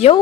यो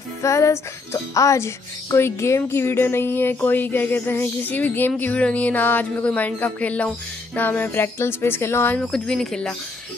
फेलस तो आज कोई गेम की वीडियो नहीं है, कोई क्या कहते हैं, किसी भी गेम की वीडियो नहीं है, ना आज मैं कोई माइंड काफ खेल रहा हूँ, ना मैं प्रैक्टिकल स्पेस खेल रहा हूँ, आज मैं कुछ भी नहीं खेल रहा।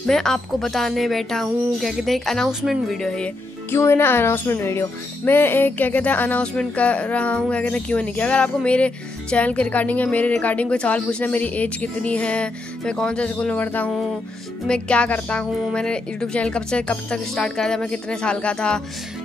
मैं आपको बताने बैठा हूँ, क्या कहते हैं, एक अनाउंसमेंट वीडियो है ये। क्यों है ना अनाउंसमेंट वीडियो मैं एक क्या कहते हैं अनाउंसमेंट कर रहा हूँ, क्या कहते हैं, क्यों नहीं किया? अगर आपको मेरे चैनल के रिकॉर्डिंग है मेरे रिकॉर्डिंग को सवाल पूछना मेरी एज कितनी है, मैं कौन से स्कूल में पढ़ता हूँ, मैं क्या करता हूँ, मैंने यूट्यूब चैनल कब से कब तक स्टार्ट करा था, मैं कितने साल का था?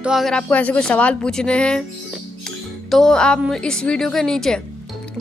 तो अगर आपको ऐसे कोई सवाल पूछने हैं तो आप इस वीडियो के नीचे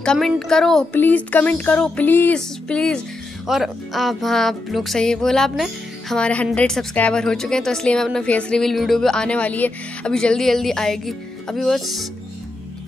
कमेंट करो प्लीज़ कमेंट करो प्लीज़ प्लीज़ और आप हाँ आप लोग सही बोला आपने। हमारे हंड्रेड सब्सक्राइबर हो चुके हैं तो इसलिए मैं अपना फेस रिवील वीडियो भी आने वाली है। अभी जल्दी जल्दी आएगी। अभी बस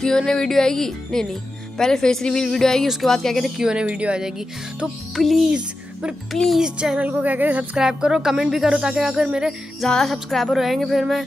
क्यों ने वीडियो आएगी? नहीं नहीं। पहले फेस रिवील वीडियो आएगी, उसके बाद क्या कहते हैं क्यों ने वीडियो आ जाएगी। तो प्लीज़ मेरे प्लीज़ चैनल को क्या कहते हैं सब्सक्राइब करो कमेंट भी करो, ताकि अगर मेरे ज़्यादा सब्सक्राइबर हो जाएँगे फिर मैं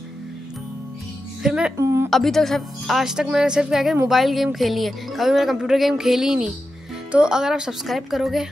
फिर मैं अभी तक सब, आज तक मैंने सिर्फ़ क्या कहते मोबाइल गेम खेली है। कभी मैंने कंप्यूटर गेम खेली ही नहीं। तो अगर आप सब्सक्राइब करोगे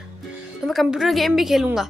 तो मैं कंप्यूटर गेम भी खेलूँगा।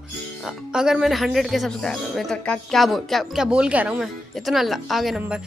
अगर मैंने हंड्रेड के सब्सक्राइबर, में तो क्या क्या बोल, क्या क्या बोल कह रहा हूँ मैं? इतना आगे नंबर।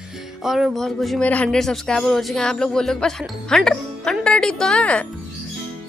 और मैं बहुत खुशी मेरे हंड्रेड सब्सक्राइबर हो चुके हैं। आप लोग बोल रहे बस हंड्रेड हंड्रेड ही तो है।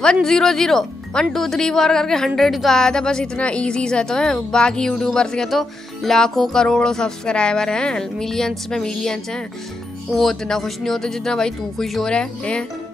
One zero zero, one two three four करके हंड्रेड ही तो आया था। बस इतना ईजी सा तो है। बाकी यूट्यूबर्स के तो लाखों करोड़ों सब्सक्राइबर हैं। मिलियंस में मिलियंस हैं। वो इतना खुश नहीं होते जितना भाई तू खुश हो रहा है?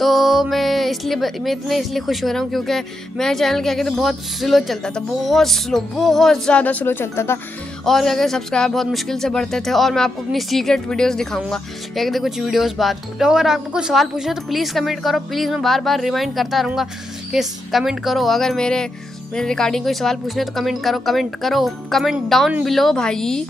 तो मैं इसलिए मैं इतने इसलिए खुश हो रहा हूँ क्योंकि मेरा चैनल क्या कहते बहुत स्लो चलता था, बहुत स्लो बहुत ज़्यादा स्लो चलता था। और क्या कहते सब्सक्राइब बहुत मुश्किल से बढ़ते थे और मैं आपको अपनी सीक्रेट वीडियोस दिखाऊँगा। क्या कहते कुछ वीडियोस बाद। तो अगर आपको कुछ सवाल पूछना है तो प्लीज़ कमेंट करो प्लीज़ मैं बार बार रिमाइंड करता रहूँगा कि कमेंट करो। अगर मेरे मेरे रिकॉर्डिंग कोई सवाल पूछना है तो कमेंट करो कमेंट करो कमेंट डाउन बिलो भाई।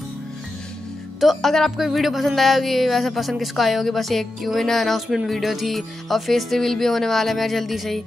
तो अगर आपको वीडियो पसंद आया होगी, वैसे पसंद किसको आई होगी, बस एक क्यों ना अनाउंसमेंट वीडियो थी और फेस रिवील भी होने वाला है मैं जल्दी से ही।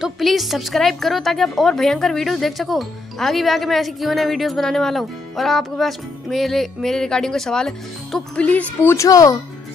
तो प्लीज़ सब्सक्राइब करो ताकि आप और भयंकर वीडियोस देख सको। आगे भी आके मैं ऐसी क्यों ना वीडियोस बनाने वाला हूँ और आपके पास मेरे मेरे रिकॉर्डिंग का सवाल है तो प्लीज़ पूछो।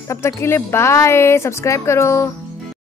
तब तक के लिए बाय सब्सक्राइब करो।